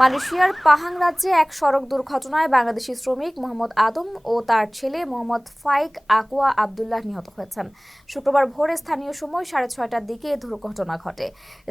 মালয়েশিয়ার পাহাং রাজ্যে এক সড়ক দুর্ঘটনায় বাংলাদেশি শ্রমিক মোহাম্মদ আদম ও তার ছেলে মোহাম্মদ ফাইক আকোয়া আবদুল্লাহ নিহত হয়েছেন। শুক্রবার ভোরে স্থানীয় সময় সাড়ে ছয়টার দিকে এ দুর্ঘটনা ঘটে।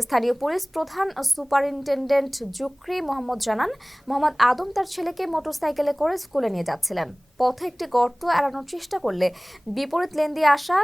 স্থানীয় পুলিশ প্রধান সুপারিনটেন্ডেন্ট জুকরি মোহাম্মদ জানান, মোহাম্মদ আদম তার ছেলেকে মোটরসাইকেলে করে স্কুলে নিয়ে যাচ্ছিলেন। পথে একটি গর্ত এড়ানোর চেষ্টা করলে বিপরীত লেন দিয়ে আসা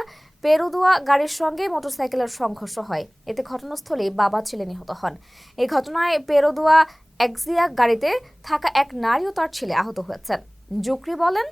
পেরুদুয়া গাড়ির সঙ্গে মোটরসাইকেলের সংঘর্ষ হয়। এতে ঘটনাস্থলেই বাবা ছেলে নিহত হন। এই ঘটনায় পেরোদুয়া এক্সিয়া গাড়িতে থাকা এক নারী ও তার ছেলে আহত হয়েছেন। জুকরি বলেন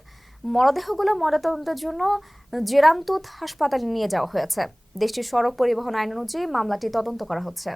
মরদেহগুলো ময়নাতদন্তের জন্য জেরামতুত হাসপাতালে নিয়ে যাওয়া হয়েছে। দেশটির সড়ক পরিবহন আইন অনুযায়ী মামলাটি তদন্ত করা হচ্ছে।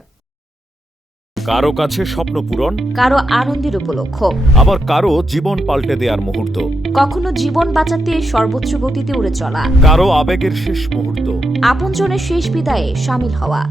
কারও কাছে স্বপ্ন পূরণ কারও আনন্দের উপলক্ষ। আবার কারও জীবন পাল্টে দেওয়ার মুহূর্ত। কখনো জীবন বাঁচাতে সর্বোচ্চ গতিতে উড়ে চলা। কারও আবেগের শেষ মুহূর্ত। আপনজনের শেষ বিদায়ে সামিল হওয়া।